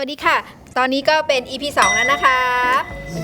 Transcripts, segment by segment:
วัสดีค่ะ ตอนนี้ก็เป็น EP 2 แล้วนะคะ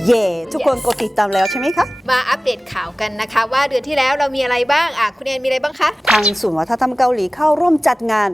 เย่ ทุกคนกดติดตามแล้วใช่ไหมคะ มาอัปเดตข่าวกันนะคะ ว่าเดือนที่แล้วเรามีอะไรบ้างอะคุณแอนมีอะไรบ้างคะทางศูนย์วัฒนธรรมเกาหลีเข้าร่วมจัดงาน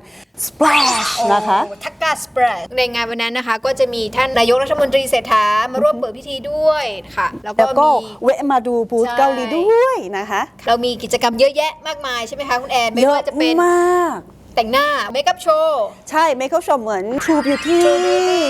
Splash นะคะ ทักกาสเปรดในงานวันนั้นนะคะ ก็จะมีท่านนายกรัฐมนตรีเศรษฐามาร่วมเปิดพิธีด้วยค่ะ แล้วก็แล้วก็มี แวะมาดูบูธใช่ เกาหลีด้วยนะคะเรามีกิจกรรมเยอะแยะมากมายใช่ไหมคะคุณแอนไม่เยอะว่าจะเป็น มาก แต่งหน้าเมคอัพโชว์ ใช่เมคอัพโชว์เหมือนชูบิวตี้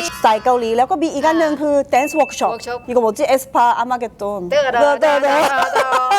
สไตล์เกาหลี แล้วก็มีอีกอันหนึ่งคือ Dance Workshop Workshop อีกบอกจีเอสพาอามาเกตตนเดอเดอเดอเดอ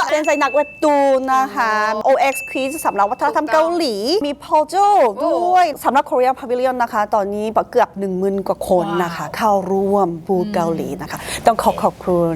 เป็นสายนักเว็บตูนนะคะ OX Quiz สำหรับวัฒนธรรมเกาหลี มี p o j o ด้วยสำหรับ Korean Pavilion นะคะ ตอนนี้เกือบ1 0,000กว่าคนนะคะ เข้าร่วมบูเกาหลีนะคะ ต้องขอขอบคุณ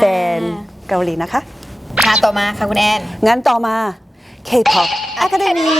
แฟนๆเกาหลีนะคะงานต่อมาค่ะคุณแอนงานต่อมา K-pop Academy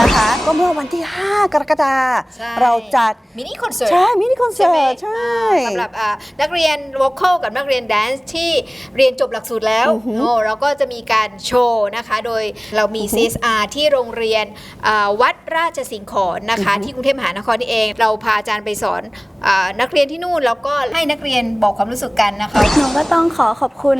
นะคะ ก็เมื่อวันที่ 5 กรกฎาคใช่มเราจัด มินิคอนเสิร์ต ใช่ มินิคอนเสิร์ตไหมใช่อ่าสำหรับอ่านักเรียน vocal กับนักเรียน dance ที่เรียนจบหลักสูตรแล้วโอ้เราก็จะมีการโชว์นะคะ โดยเรามี CSR ที่โรงเรียนอ่าวัดราชสิงห์ขอนนะคะ ที่กรุงเทพมหานครนี่เอง เราพาอาจารย์ไปสอนอานักเรียนที่นู่นแล้วก็ให้นักเรียนบอกความรู้สึกกันนะคะ หนูก็ต้องขอขอบคุณ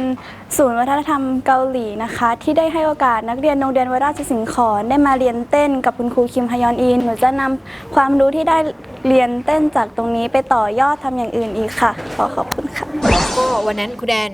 ศูนย์วัฒนธรรมเกาหลีนะคะ ที่ได้ให้โอกาสนักเรียนโรงเรียนวราชสิงห์ขอนได้มาเรียนเต้นกับคุณครูคิมฮยอนอีนหนูจะนำความรู้ที่ได้เรียนเต้นจากตรงนี้ไปต่อยอดทำอย่างอื่นอีกค่ะขอขอบคุณค่ะแล้วก็วันนั้นคุณแดน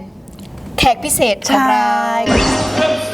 แขกพิเศษของใช่เร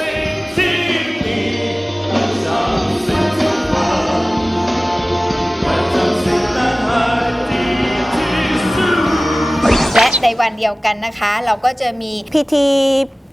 า ในวันเดียวกันนะคะ เราก็จะมี พิธี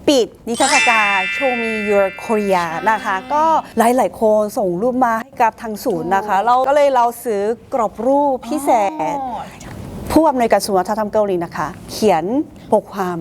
ปิดนิทรรศการโชว์มี Your Korea นะคะ ก็หลาย ๆ คนส่งรูปมาให้กับทางศูนย์นะคะ เราก็เลยเราซื้อกรอบรูปพิเศษ ผู้อำนวยการศูนย์วัฒนธรรมเกาหลีนะคะ เขียนบทความ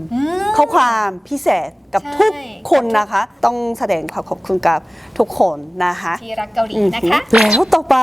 ข้อความพิเศษกับใช่ทุกคนนะคะ ต้องแสดงความขอบคุณกับทุกคนนะคะที่รักเกาหลีอือนะหือคะ แล้วต่อไป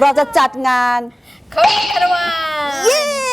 เราจะจัดงานโคเรียนคาราวานค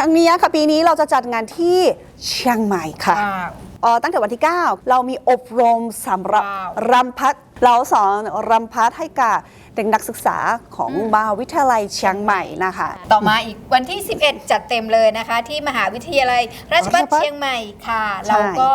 รั้งนี้ค่ะปีนี้เราจะจัดงานที่เชียงใหม่ค่ะว้าวเอ่อตั้งแต่วันที่ 9 เรามีอบรมสำหรับว้าวรำพัดเราสอนรำพัดให้กับ เด็กนักศึกษาของมหาวิทยาลัยเชียงใหม่นะคะ ต่อมาอีกวันที่ 11 จัดเต็มเลยนะคะ ที่มหาวิทยาลัยราชภัฏราชภัฏเชียงใหม่ค่ะใช่เราก็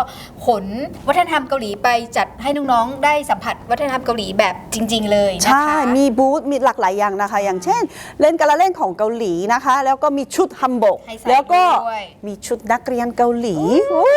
ขนวัฒนธรรมเกาหลีไปจัดให้น้องๆได้สัมผัสวัฒนธรรมเกาหลีแบบจริง ๆ เลยนะคะใช่มีบูธมีหลากหลายอย่างนะคะ อย่างเช่น เล่นการละเล่นของเกาหลีนะคะ แล้วก็มีชุดฮัมบกให้ใส่แล้วก็ด้วยมีชุดนักเรียนเกาหลีอู้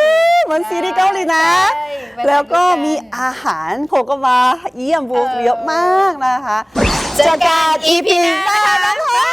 เหมือนซีรีส์เกาหลีนะใช่ไปแล้วก็ด้วยกันมีอาหารผมก็มาเยี่ยมบูธเออเยอะมากนะคะเจอกัน EP หน้านะคะ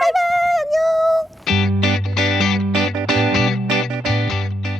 บ๊ายบายอันยอง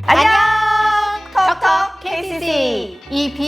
อันยองทอกทอก KCC EP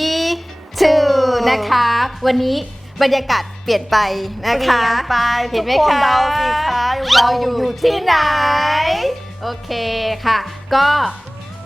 2 นะคะ วันนี้บรรยากาศเปลี่ยนไปนะคะไปเห็นไหมทุกคะเดาสิคะเราอยู่ที่ไหน โอเคค่ะ ก็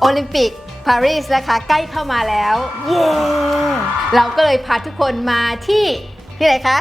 โอลิมปิกปารีสนะคะ ใกล้เข้ามาแล้ว เย้ เราก็เลยพาทุกคนมาที่ ที่ไหนคะ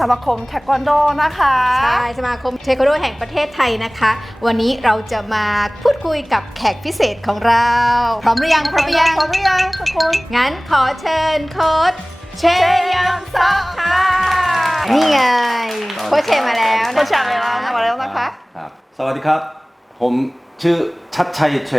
สมาคมเทควันโดนะคะ ใช่สมาคมเทควันโดแห่งประเทศไทยนะคะ วันนี้เราจะมาพูดคุยกับแขกพิเศษของเรา พร้อมหรือยังพร้อมหรือยังพร้อมหรือยังทุกคนงั้นขอเชิญโค้ชเชยองซอกค่ะ นี่ไงโค้ชเชมาแล้วนะคะโค้ชเชมาแล้วนะมาแล้วนะคะครับสวัสดีครับ ผมชื่อชัดชัยเช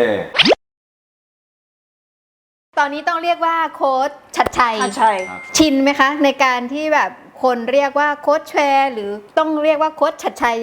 ตอนนี้ต้องเรียกว่าโค้ชชัดชัยใช่ครับชินไหมคะ ในการที่แบบคนเรียกว่าโค้ชแชร์หรือต้องเรียกว่าโค้ชชัดชัย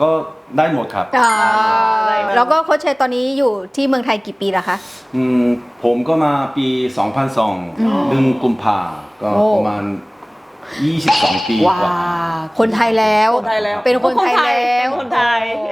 ก็ได้หมดครับอ๋อได้หมด แล้วก็โค้ชแชร์ตอนนี้อยู่ที่เมืองไทยกี่ปีแล้วคะ อืมผมก็มาปี 2002เดือนกุมภาก็โอ้ ประมาณ 22 ปีกว่า คนไทยแล้ว คนไทยแล้วเป็นคนไทยแล้ว เป็นคนไทยโอ้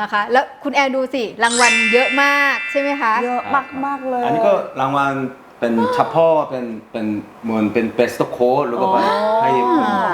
นะคะ แล้วคุณแอนดูสิรางวัลเยอะมากใช่ไหมคะ เยอะมากมากๆเลยอันนี้ก็รางวัลเป็นเฉพาะเป็นเป็นเหมือนเป็น best coach แล้วก็ไปให้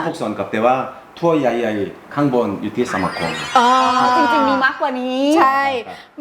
พวกส่วนกับแต่ว่าทั่วใหญ่ๆข้างบนอยู่ที่สมาคมอ๋อจริงๆมีมากกว่านี้ ใช่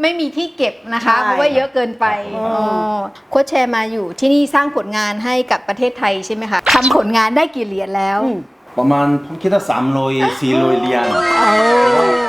ไม่มีที่เก็บนะคะ ใช่เพราะว่าเยอะเกินไปครับ อ๋อโค้ชแชร์มาอยู่ที่นี่สร้างผลงานให้กับประเทศไทยใช่ไหมคะทำผลงานได้กี่เหรียญแล้ว อืม ประมาณผมคิดว่า300 400เหรียญ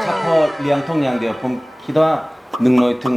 เฉพาะเหรียญทองอย่างเดียว ผมคิดว่า100ถึง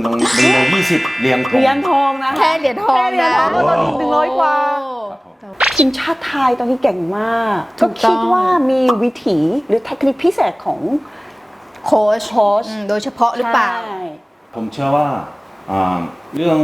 120เหรียญทอง เหรียญทองนะแค่เหรียญทองแค่เหรียญทองก็ตอนนี้หนึ่งร้อยกว่าโอ้ครับผมทีมชาติไทยตอนนี้เก่งมาก ถูก็กต้อง คิดว่ามีวิถีหรือเทคนิคพิเศษของ โค้ชโค้ช อืมโดยเฉพาะหรือเปล่า ใช่ ผมเชื่อว่าอ่าเรื่อง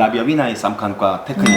ระเบียบวินัยสำคัญกว่าเทคนิค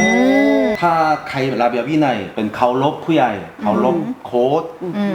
ถ้าใครระเบียบวินัยเป็นเคารพผู้ใหญ่เคารพโค้ช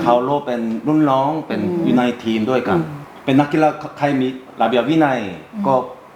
เคารพเป็นรุ่นน้องเป็นวินัยทีมด้วยกัน เป็นนักกีฬาใครมีระเบียบวินัยก็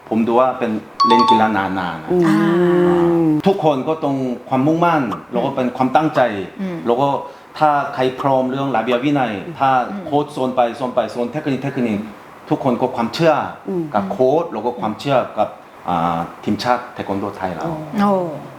ผมดูว่าเป็นเล่นกีฬานานๆนะอ่าทุกคนก็ตรงความมุ่งมั่นแล้วก็เป็นความตั้งใจ แล้วก็ถ้าใครพร้อมเรื่องระเบียบวินัย ถ้าโค้ชโซนไปโซนไปโซนเทคนิคเทคนิคทุกคนก็ความเชื่ออกับโค้ชแล้วก็ความเชื่อกับอ่า ทีมชาติเทควันโดไทยเรา โอ้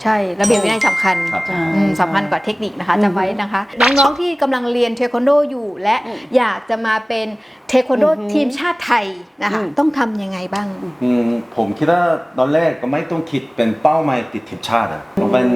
ใช่ระเบียบวินัยสำคัญครับ อืมสำคัญกว่าเทคนิคนะคะจำไว้นะคะ น้องๆที่กำลังเรียนเทควันโดอยู่และอยากจะมาเป็นเทควันโดทีมชาติไทยนะคะต้องทำยังไงบ้าง อืมผมคิดว่าตอนแรกก็ไม่ต้องคิดเป็นเป้าหมายติดทีมชาติอะเราเป็น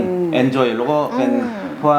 enjoy แล้วก็เป็นอืม เพื่อ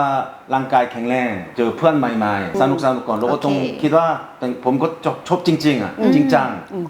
ร่างกายแข็งแรงเจอเพื่อนใหม่ๆสนุกสนุกก่อนแล้วก็โอเคต้องคิดว่าเป็นผมก็จบชอบจริงๆอะจริงจัง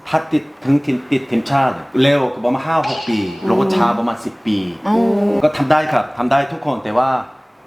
ถ้าติดถึงทีมติดทีมชาติ เร็วก็ประมาณห้าหกปีแล้วก็ช้าประมาณสิบปีอ๋อก็ทำได้ครับทำได้ทุกคนแต่ว่า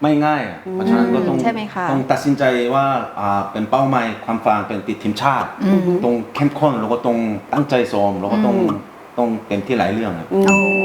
ไม่ง่ายอะเพราะฉะนั้นก็ต้องใช่ไหมคะ ต้องตัดสินใจว่าอ่าเป็นเป้าหมายความฝันเป็นติดทีมชาติต้องเข้มข้นแล้วก็ต้องตั้งใจซ้อมแล้วก็ต้อง ต้องเต็มที่หลายเรื่องอะ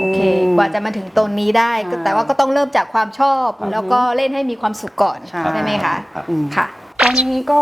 โอเค กว่าจะมาถึงตรงนี้ได้ก็แต่ว่าก็ต้องเริ่มจากความชอบแล้วก็เล่นให้มีความสุขก่อนใช่ไหมคะครับค่ะ ตอนนี้ก็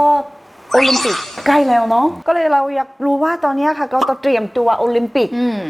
โอลิมปิกใกล้แล้วเนาะก็เลยเราอยากรู้ว่าตอนนี้ค่ะก็ต้องเตรียมตัวโอลิมปิก อืม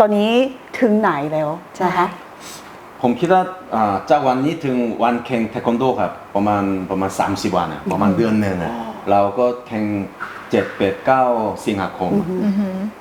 ตอนนี้ถึงไหนแล้วนะคะ ผมคิดว่าอ่าจากวันนี้ถึงวันแข่งเทควันโดครับประมาณประมาณ 30 วันอะประมาณเดือนหนึ่งอะเราก็แข่ง 7 8 9 สิงหาคมอะ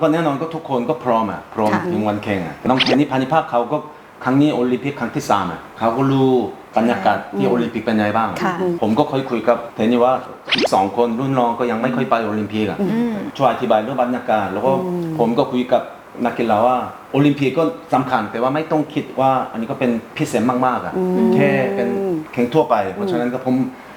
ก็แน่นอนก็ทุกคนก็พร้อมอะพร้อมค่ะ ถึงวันแข่งอะน้องเทนนิสพานิภาคเขาก็ครั้งนี้โอลิมปิกครั้งที่สามอะเขาก็รู้บรรยากาศที่โอลิมปิกเป็นไงบ้าง ค่ะ ผมก็เคยคุยกับเทนนิสว่าอีกสองคนรุ่นน้องก็ยังไม่ค่อยไปโอลิมปิกอะอืม ช่วยอธิบายเรื่องบรรยากาศแล้วก็ผมก็คุยกับนักกีฬาว่าโอลิมปิกก็สำคัญแต่ว่าไม่ต้องคิดว่าอันนี้ก็เป็นพิเศษมากๆอะแค่เป็นแข่งทั่วไป เพราะฉะนั้นก็ผม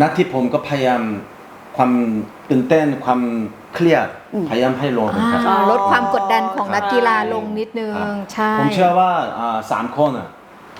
นัดที่ผมก็พยายาม ความตื่นเต้นความเครียดพยายามให้ลงครับ อ่าลดความกดดันของนักกีฬาลงนิดนึง ครับ ใช่ ผมเชื่อว่าอ่าสามคนอะ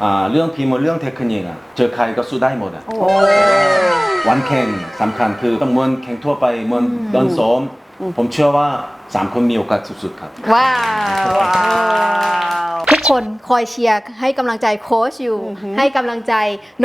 อ่าเรื่องพิมพ์เรื่องเทคนิคอะเจอใครก็สู้ได้หมดอะวันแข่งสำคัญคือต้องเหมือนแข่งทั่วไปเหมือนเดินซ้อม ผมเชื่อว่าสามคนมีโอกาสสุดๆครับว้าว ทุกคนคอยเชียร์ให้กำลังใจโค้ชอยู่ ให้กำลังใจ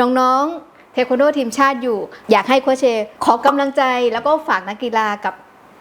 น้องๆ เทควันโดทีมชาติอยู่ อยากให้โค้ชเชย์ขอกำลังใจแล้วก็ฝากนักกีฬากับ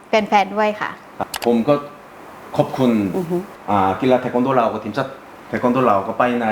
แฟนๆด้วยค่ะ ผมก็ขอบคุณอ่ากีฬาเทควันโดเรากับทีมชาติเทควันโดเราก็ไปใน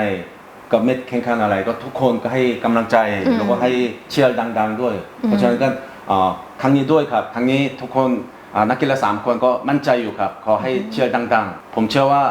กับเม็ดแข่งขันอะไร ก็ทุกคนก็ให้กำลังใจอืมแล้วก็ให้เชียร์ดังๆด้วยเพราะฉะนั้นก็อ่าครั้งนี้ด้วยครับครั้งนี้ทุกคนอ่านักกีฬาสามคนก็มั่นใจอยู่ครับขอให้เชียร์ดังๆ ผมเชื่อว่า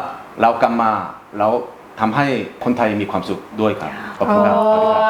เรากลับมาแล้วทำให้คนไทยมีความสุขด้วยครับขอบคุณครับสวัสดีครั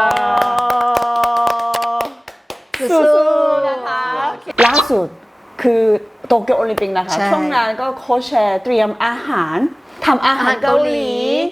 บ สู้ๆนะคะล่าสุดคือโตเกียวโอลิมปิกนะคะ ใช่ช่วงนั้นก็โค้ชแชร์เตรียมอาหารทำอาหารอาหารเกาเกาหหลีลี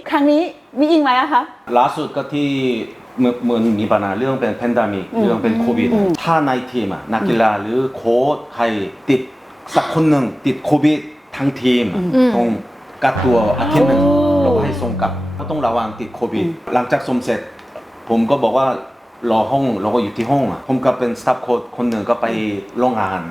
ครั้งนี้มีอีกไหมอะคะ ล่าสุดก็ที่เมื่อเมื่อมีปัญหาเรื่องเป็นแพนดมิกเรื่องเป็นโควิด ถ้าในทีมอะนักกีฬาหรือโค้ชใครติดสักคนหนึ่งติดโควิดทั้งทีมต้องกักตัวอาทิตย์หนึ่งแล้วก็ให้ส่งกลับก็ต้องระวังติดโควิด หลังจากสมเสร็จ ผมก็บอกว่า รอห้องเราก็อยู่ที่ห้องอะผมก็เป็นสตาฟโค้ชคนหนึ่งก็ไปโรงงาน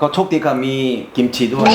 ก็โชคดีก็มีกิมจิด้วย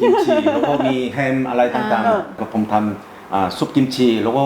กิมจิแล้วก็มีแฮมอะไรต่างๆก็ผมทำอ่าซุปกิมจิแล้วก็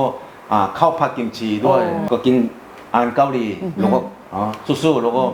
อ่าข้าวผัดกิมจิด้วย ก็กินอาหารเกาหลีแล้วก็อ๋อสู้ๆแล้วก็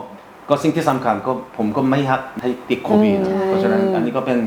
ก็สิ่งที่สำคัญก็ผมก็ไม่อยากให้ติดโควิดเพราะฉะนั้นอันนี้ก็เป็น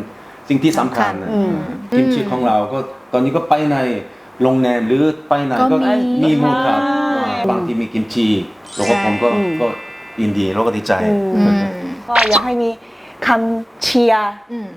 สิ่งที่สำคัญนะกิมจิของเราก็ตอนนี้ก็ไปในโรงแรมหรือไปไหนก็ก็มีมีหมูครับใช่บางที่มีกิมจิ แล้วก็ผมก็ก็ยินดีแล้วก็ดีใจอืมก็อยากให้มีคำเชียร์อืม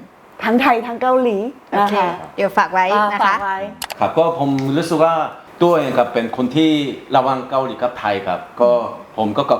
ทั้งไทยทั้งเกาหลีโอนะเค คะเดี๋ยวฝากไว้อ่านะฝาคะ กไว้ ครับก็ผมรู้สึกว่าตัวเองครับเป็นคนที่ระหวังเกาหลีกับไทยครับ ก็ผมก็ก็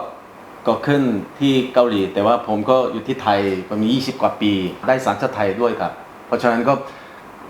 ก็ขึ้นที่เกาหลี แต่ว่าผมก็อยู่ที่ไทยประมาณ20 กว่าปี ได้สัญชาติไทยด้วยครับ เพราะฉะนั้นก็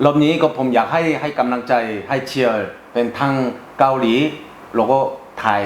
รอบนี้ก็ผมอยากให้ให้กำลังใจให้เชียร์เป็นทั้งเกาหลีแล้วก็ไทย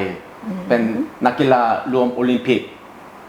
เป็นนักกีฬารวมโอลิมปิก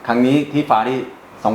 ครั้งนี้ที่ปารีส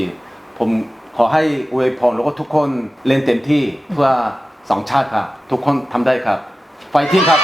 2024 ผมขอให้อวยพรแล้วก็ทุกคนเล่นเต็มที่เพื่อสองชาติครับ ทุกคนทำได้ครับ ไฟทิ้งครับ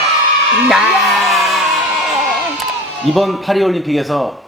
이번 파리올림픽에서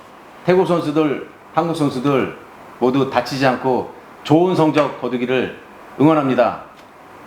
태국 선수들, 한국 선수들 모두 다치지 않고 좋은 성적 거두기를 응원합니다.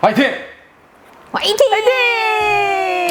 화이팅! ไว้ที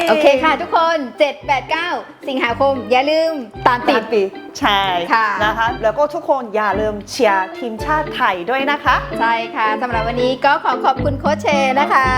โอเคค่ะทุกคน 7 8 9 สิงหาคม อย่าลืมตามติติดดปีใช่ค่ะ นะคะ แล้วก็ทุกคนอย่าลืมเชียร์ทีมชาติไทยด้วยนะคะ ใช่ค่ะสำหรับวันนี้ก็ขอขอบคุณโค้ชเชนะคะ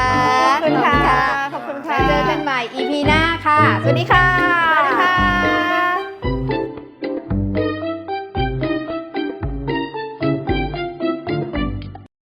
ขอบคุณค่ะ ขอบคุณค่ะ แล้วเจอกันใหม่ EP หน้าค่ะ สวัสดีค่ะ